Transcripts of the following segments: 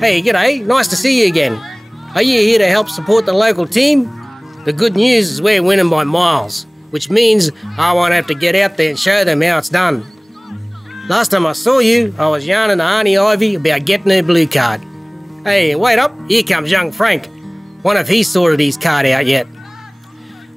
Hey, g'day. Nice to see you again. Are you here to help support the local team? The good news is we're winning by miles, which means I won't have to get out there and show them how it's done. Last time I saw you, I was yarning to Aunty Ivy about getting her blue card. Hey, wait up, here comes young Frank. Wonder if he sorted his card out yet.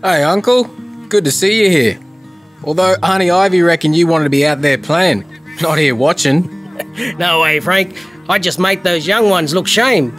Hey, Uncle. Good to see you here. Although Aunty Ivy reckoned you wanted to be out there playing, not here watching. No way, Frank. I just make those young ones look shame.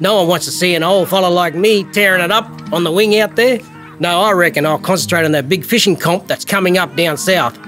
No one wants to see an old fella like me tearing it up on the wing out there. No, I reckon I'll concentrate on that big fishing comp that's coming up down south.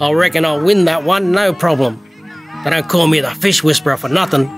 I reckon I'll win that one, no problem. They don't call me the fish whisperer for nothing.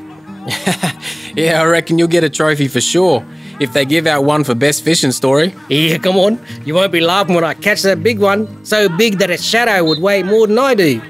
Yeah, I reckon you'll get a trophy for sure if they give out one for best fishing story. Yeah, come on. You won't be laughing when I catch that big one. So big that its shadow would weigh more than I do.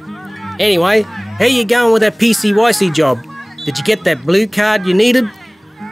Anyway, how you going with that PCYC job? Did you get that blue card you needed?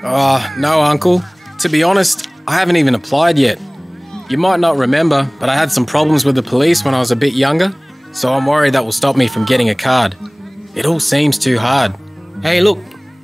Oh, no, Uncle. To be honest, I haven't even applied yet. You might not remember, but I had some problems with the police when I was a bit younger, so I'm worried that will stop me from getting a card. It all seems too hard. Hey, look,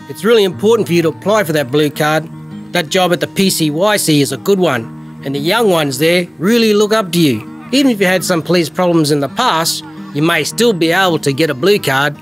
it's really important for you to apply for that blue card. That job at the PCYC is a good one, and the young ones there really look up to you. Even if you had some police problems in the past, you may still be able to get a blue card.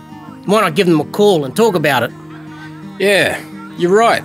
Why not give them a call and talk about it? Yeah, you're right.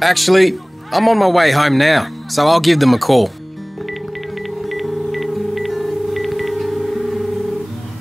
Actually, I'm on my way home now, so I'll give them a call.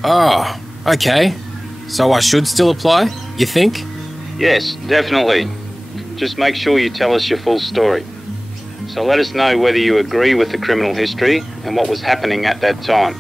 Oh, okay. So I should still apply, you think? Yes, definitely. Just make sure you tell us your full story. So let us know whether you agree with the criminal history and what was happening at that time.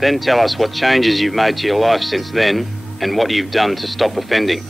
Then tell us what changes you've made to your life since then and what you've done to stop offending.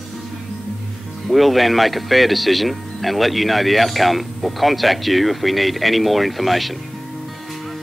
We'll then make a fair decision and let you know the outcome or contact you if we need any more information.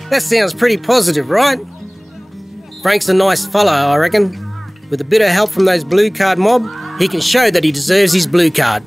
That sounds pretty positive, right? Frank's a nice fellow, I reckon. With a bit of help from those blue card mob, he can show that he deserves his blue card.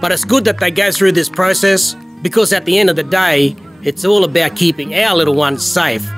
But it's good that they go through this process because at the end of the day, it's all about keeping our little ones safe.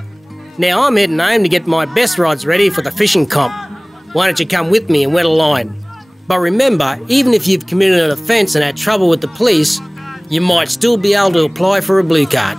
Now I'm heading home to get my best rods ready for the fishing comp. Why don't you come with me and wet a line? But remember, even if you've committed an offence and had trouble with the police, you might still be able to apply for a blue card.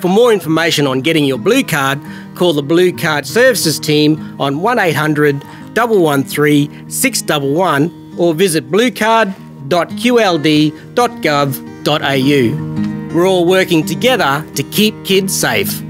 For more information on getting your blue card, call the Blue Card Services team on 1800 113 611 or visit bluecard.qld.gov.au. We're all working together to keep kids safe.